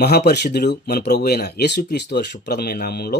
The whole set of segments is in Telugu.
మహాపరిషుద్ధుడు మన ప్రభు అయిన యేసుక్రీస్తు వారి శుభ్రదమైన నామంలో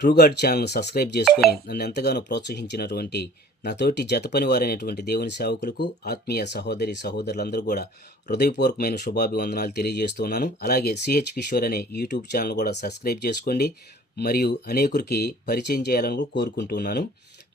ట్రూగాడ్ ఛానల్ సబ్స్క్రైబ్ చేసుకొని నన్ను ఎంతగానో ప్రోత్సహించినటువంటి నా తోటి జతపని వారైనటువంటి దేవుని సేవకులకు ఆత్మీయ సహోదరి సహోదరులందరూ కూడా హృదయపూర్వకమైన శుభాభివందనాలు తెలియజేస్తున్నాను అలాగే సిహెచ్ కిషోర్ అనే యూట్యూబ్ ఛానల్ కూడా సబ్స్క్రైబ్ చేసుకోండి. మరియు అనేకురికి పరిచయం చేయాలని కూడా కోరుకుంటున్నాను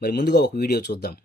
మరి ముందుగా ఒక వీడియో చూద్దాం.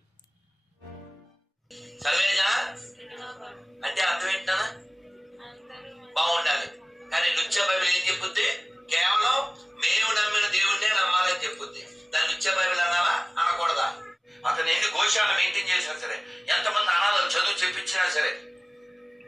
పాఠశాల మెయింటైన్ చేసినా సరే ఎంతమంది అనాథలు చదువు చెప్పించినా సరే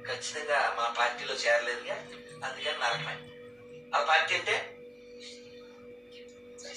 ఖచ్చితంగా మా పార్టీలో చేరలేదుగా. అందుకని నరకమే ఆ పార్టీ అంటే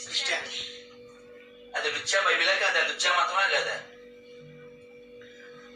క్రిస్టియానిటీ అది లుచ్చా బైబిలే కాదా? లుచ్చా మతమే కదా?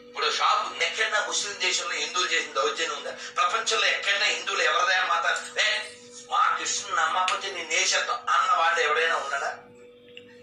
ఇప్పుడు షాపు ఎక్కడైనా ముస్లిం దేశంలో హిందువులు చేసిన దౌర్జన్యం ఉందా? ప్రపంచంలో ఎక్కడైనా హిందువులు ఎవరిదైనా మాత మా కృష్ణుని నమ్మకపోతే నీ నేషత్వం అన్న వాడు ఎవడైనా ఉన్నాడా?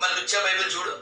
మరి లుచ్చా బైబిల్ చూడు.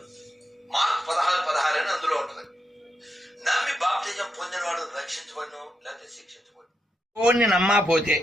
మార్క్ పదహారు పదహారు అని అందులో ఉంటుంది. నమ్మి బాప్తిజం పొందినవాడు రక్షించబడును లేకపోతే శిక్షించబడు దేవుణ్ణి నమ్మకపోతే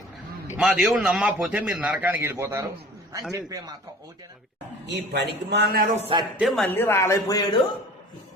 మా దేవుణ్ణి నమ్మకపోతే మీరు నరకానికి వెళ్ళిపోతారు. అని చెప్పే మతం ఒకటేనా ఈ పనికి మానాడు సత్తే మళ్ళీ రాలైపోయాడు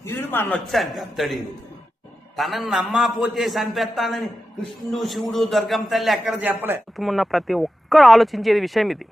వీడు మన వచ్చి చంపేస్తాడు వీడు తనని నమ్మకపోతే చంపేస్తానని కృష్ణుడు శివుడు దుర్గమ్మ తల్లి ఎక్కడ చెప్పలే. ఉన్న ప్రతి ఒక్కరు ఆలోచించేది విషయం ఇది.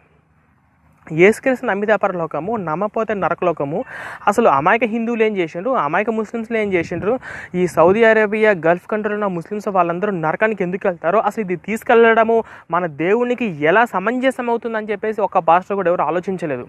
ఏసుక్రీస్తు నమ్మితే పరలోకము నమ్మపోతే నరకలోకము. అసలు అమాయక హిందువులు ఏం చేసిండ్రు? అమాయక ముస్లిమ్స్లు ఏం చేసిండ్రు? ఈ సౌదీ అరేబియా గల్ఫ్ కంట్రీలో ఉన్న ముస్లిమ్స్ వాళ్ళందరూ నరకానికి ఎందుకు వెళ్తారో? అసలు ఇది తీసుకెళ్ళడము మన దేవునికి ఎలా సమంజసం అవుతుందని చెప్పేసి ఒక భాష కూడా ఎవరు ఆలోచించలేదు.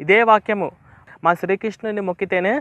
ఇదే వాక్యము. మా శ్రీకృష్ణుని మొక్కితేనే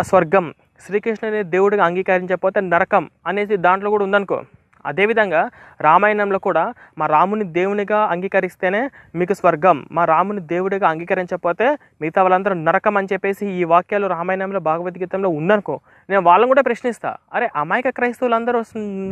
స్వర్గం. శ్రీకృష్ణుని దేవుడిగా అంగీకరించకపోతే నరకం అనేసి దాంట్లో కూడా ఉందనుకో. అదేవిధంగా రామాయణంలో కూడా మా రాముని దేవునిగా అంగీకరిస్తేనే మీకు స్వర్గం. మా రాముని దేవుడిగా అంగీకరించకపోతే మిగతా వాళ్ళందరూ నరకం అని చెప్పేసి ఈ వాక్యాలు రామాయణంలో భగవద్గీతంలో ఉందనుకో నేను వాళ్ళని కూడా ప్రశ్నిస్తా. అరే అమాయక క్రైస్తవులందరూ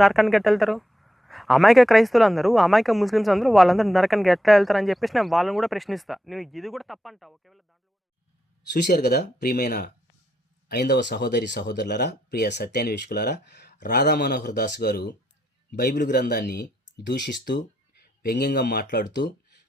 నరకానికి ఎట్లా వెళ్తారు అమాయక క్రైస్తవులు అందరూ అమాయక ముస్లిమ్స్ అందరూ వాళ్ళందరూ నరకానికి ఎట్లా వెళ్తారు అని చెప్పేసి నేను వాళ్ళని కూడా ప్రశ్నిస్తా. నేను ఇది కూడా తప్పంటా. ఒకవేళ చూశారు కదా ప్రియమైన ఐందవ సహోదరి సహోదరులరా ప్రియ సత్యాన్వేషకులారా రాధా మనోహర్ దాస్ గారు బైబిల్ గ్రంథాన్ని దూషిస్తూ వ్యంగ్యంగా మాట్లాడుతూ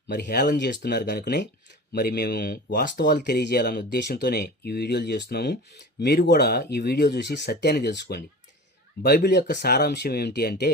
మరి హేళన చేస్తున్నారు కనుకనే మరి మేము వాస్తవాలు తెలియజేయాలన్న ఉద్దేశంతోనే ఈ వీడియోలు చేస్తున్నాము. మీరు కూడా ఈ వీడియో చూసి సత్యాన్ని తెలుసుకోండి. బైబిల్ యొక్క సారాంశం ఏమిటి అంటే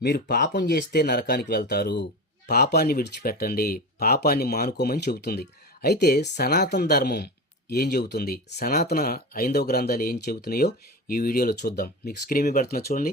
మీరు పాపం చేస్తే నరకానికి వెళ్తారు పాపాన్ని విడిచిపెట్టండి పాపాన్ని మానుకోమని చెబుతుంది. అయితే సనాతన ధర్మం ఏం చెబుతుంది? సనాతన ఐందవ గ్రంథాలు ఏం చెబుతున్నాయో ఈ వీడియోలో చూద్దాం. మీకు స్క్రీన్ పెడుతున్నా చూడండి.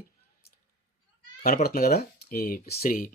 కనపడుతుంది కదా? ఈ శ్రీ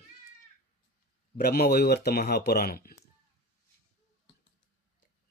బ్రహ్మ వైవర్త మహాపురాణం.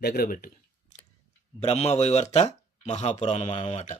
దగ్గర పెట్టు. బ్రహ్మ వైవర్త మహాపురాణం అన్నమాట.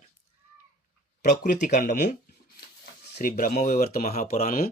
ప్రకృతి ఖండము శ్రీ బ్రహ్మ వైవర్త మహాపురాణము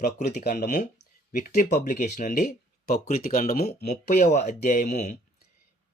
ప్రకృతి ఖండము విక్టరీ పబ్లికేషన్ అండి. ప్రకృతి ఖండము ముప్పైవ అధ్యాయము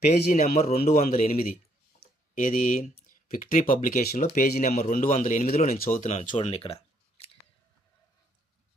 పేజీ నెంబర్ రెండు వందల ఎనిమిది. ఏది? విక్టరీ పబ్లికేషన్లో పేజీ నెంబర్ రెండు వందల ఎనిమిదిలో నేను చదువుతున్నాను. చూడండి ఇక్కడ.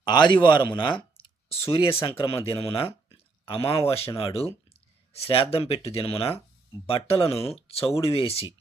ఆదివారమున సూర్య సంక్రమణ దినమున అమావాస్య నాడు శ్రాద్ధం పెట్టు దినమున బట్టలను చౌడు వేసి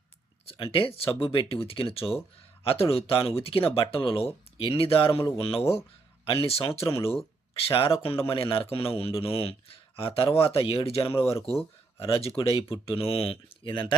అంటే సబ్బు పెట్టి ఉతికినచో అతడు తాను ఉతికిన బట్టలలో ఎన్ని దారములు ఉన్నవో అన్ని సంవత్సరములు క్షారకుండమనే నరకమున ఉండును. ఆ తర్వాత ఏడు జన్మల వరకు రజకుడై పుట్టును. ఏంటంట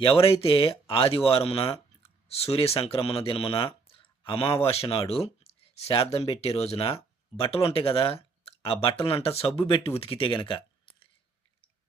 ఎవరైతే ఆదివారమున సూర్య సంక్రమణ దినమున అమావాస్య నాడు శ్రాద్ధం పెట్టే రోజున బట్టలు ఉంటాయి కదా ఆ బట్టలనంట సబ్బు పెట్టి ఉతికితే గనక.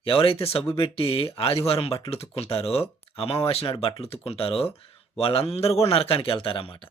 ఎవరైతే సబ్బు పెట్టి ఆదివారం బట్టలు ఉతుక్కుంటారో అమావాస్య నాడు బట్టలు ఉతుక్కుంటారో వాళ్ళందరూ కూడా నరకానికి వెళ్తారన్నమాట.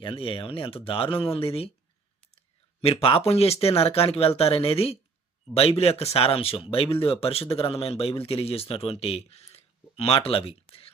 ఎంత ఏమని ఎంత దారుణంగా ఉంది ఇది? మీరు పాపం చేస్తే నరకానికి వెళ్తారనేది బైబిల్ యొక్క సారాంశం. బైబిల్ పరిశుద్ధ గ్రంథమైన బైబిల్ తెలియజేస్తున్నటువంటి మాటలు అవి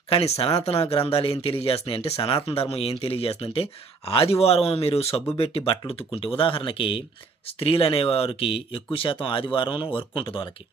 కానీ సనాతన గ్రంథాలు ఏం తెలియజేస్తున్నాయి అంటే సనాతన ధర్మం ఏం తెలియజేస్తుందంటే ఆదివారం మీరు సబ్బు పెట్టి బట్టలు ఉతుక్కుంటే ఉదాహరణకి స్త్రీలు అనేవారికి ఎక్కువ శాతం ఆదివారం వర్క్ ఉంటుంది వాళ్ళకి.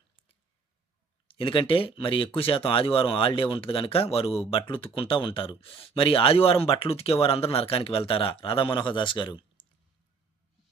ఎందుకంటే మరి ఎక్కువ శాతం ఆదివారం హాలిడే ఉంటుంది కనుక వారు బట్టలు ఉతుక్కుంటూ ఉంటారు. మరి ఆదివారం బట్టలు ఉతికే వారందరూ నరకానికి వెళ్తారా? రాధా మనోహర్ దాస్ గారు.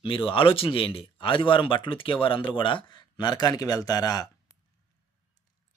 మీరు ఆలోచన చేయండి. ఆదివారం బట్టలు ఉతికే వారందరూ కూడా నరకానికి వెళ్తారా?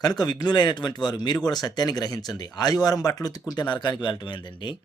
కనుక విఘ్నులైనటువంటి వారు మీరు కూడా సత్యాన్ని గ్రహించండి. ఆదివారం బట్టలు ఉతుక్కుంటే నరకానికి వెళ్ళటం ఏందండి?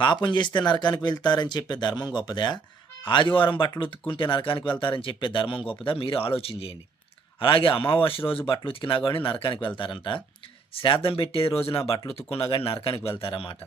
పాపం చేస్తే నరకానికి వెళ్తారని చెప్పే ధర్మం గొప్పదా? ఆదివారం బట్టలు ఉతుక్కుంటే నరకానికి వెళ్తారని చెప్పే ధర్మం గొప్పదా? మీరు ఆలోచన చేయండి. అలాగే అమావాస్య రోజు బట్టలు ఉతికినా కానీ నరకానికి వెళ్తారంట. శ్రాద్ధం పెట్టే రోజున బట్టలు ఉతుక్కున్నా కానీ నరకానికి వెళ్తారన్నమాట.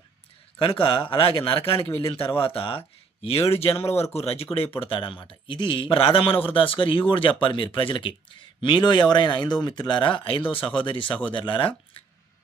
కనుక అలాగే నరకానికి వెళ్ళిన తర్వాత ఏడు జన్మల వరకు రజకుడై పుడతాడనమాట ఇది రాధా మనోహర్ దాస్ గారు ఇవి కూడా చెప్పాలి మీరు ప్రజలకి. మీలో ఎవరైనా ఐందవ మిత్రులారా ఐందవ సహోదరి సహోదరులారా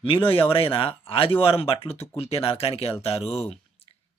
మీలో ఎవరైనా ఆదివారం బట్టలు తుక్కుంటే నరకానికి వెళ్తారు.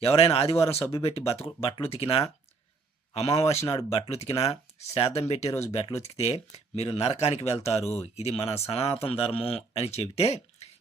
ఎవరైనా ఆదివారం సబ్బు పెట్టి బతకు బట్టలు ఉతికినా అమావాస్య నాడు బట్టలు ఉతికినా శ్రాద్ధం పెట్టే రోజు బట్టలు ఉతికితే మీరు నరకానికి వెళ్తారు. ఇది మన సనాతన ధర్మం అని చెబితే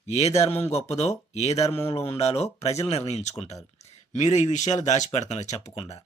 ఏ ధర్మం గొప్పదో ఏ ధర్మంలో ఉండాలో ప్రజలు నిర్ణయించుకుంటారు. మీరు ఈ విషయాలు దాచిపెడుతున్నారు చెప్పకుండా.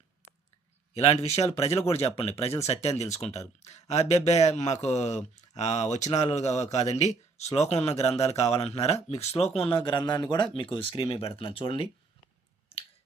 ఇలాంటి విషయాలు ప్రజలు కూడా చెప్పండి. ప్రజలు సత్యాన్ని తెలుసుకుంటారు. అబ్బెబ్బే మాకు వచనాలు కాదండి. శ్లోకం ఉన్న గ్రంథాలు కావాలంటున్నారా? మీకు శ్లోకం ఉన్న గ్రంథాన్ని కూడా మీకు స్క్రీన్ మీద పెడుతున్నాను. చూడండి.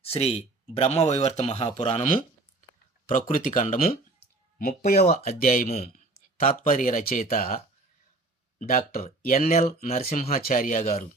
శ్రీ బ్రహ్మ వైవర్త మహాపురాణము ప్రకృతి ఖండము ముప్పైవ అధ్యాయము తాత్పర్య రచయిత డాక్టర్ ఎన్ఎల్ నరసింహాచార్య గారు.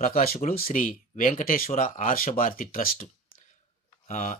ప్రకాశకులు శ్రీ వెంకటేశ్వర ఆర్షభారతి ట్రస్ట్.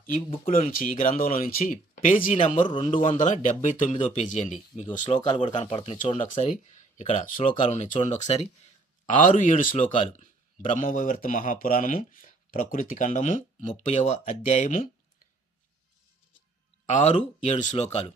ఈ బుక్లో నుంచి ఈ గ్రంథంలో నుంచి పేజీ నెంబర్ రెండు వందల డెబ్బై తొమ్మిదో పేజీ అండి. మీకు శ్లోకాలు కూడా కనపడుతున్నాయి. చూడండి ఒకసారి. ఇక్కడ శ్లోకాలు ఉన్నాయి. చూడండి ఒకసారి. ఆరు ఏడు శ్లోకాలు. బ్రహ్మవైవర్త మహాపురాణము ప్రకృతి ఖండము ముప్పైవ అధ్యాయము ఆరు ఏడు శ్లోకాలు.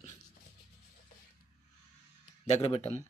దగ్గర పెట్టాము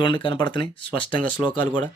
చూడండి కనపడుతున్నాయి. స్పష్టంగా శ్లోకాలు కూడా.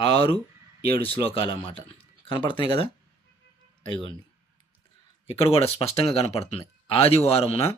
ఆరు ఏడు శ్లోకాలు అన్నమాట కనపడుతున్నాయి కదా? అయ్యోండి ఇక్కడ కూడా స్పష్టంగా కనపడుతుంది ఆదివారమున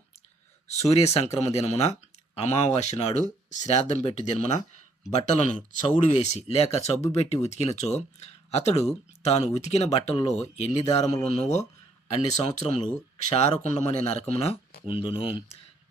సూర్య సంక్రమ దినమున అమావాస్య నాడు శ్రాద్ధం పెట్టి దినమున బట్టలను చౌడు వేసి లేక చబ్బు పెట్టి ఉతికినచో అతడు తాను ఉతికిన బట్టలలో ఎన్ని దారములు ఉన్నవో అన్ని సంవత్సరములు క్షారకుండమనే నరకమున ఉండును.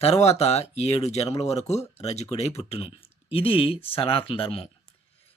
తర్వాత ఏడు జన్మల వరకు రజకుడై పుట్టును. ఇది సనాతన ధర్మం.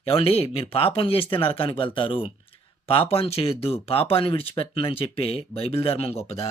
ఏమండి మీరు పాపం చేస్తే నరకానికి వెళ్తారు. పాపాన్ని చేయొద్దు పాపాన్ని విడిచిపెట్టనని చెప్పే బైబిల్ ధర్మం గొప్పదా?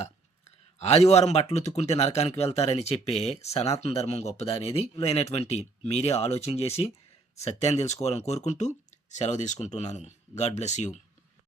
ఆదివారం బట్టలు ఉతుక్కుంటే నరకానికి వెళ్తారని చెప్పే సనాతన ధర్మం గొప్పదా అనేది అయినటువంటి మీరే ఆలోచన చేసి సత్యాన్ని తెలుసుకోవాలని కోరుకుంటూ సెలవు తీసుకుంటున్నాను. God bless you.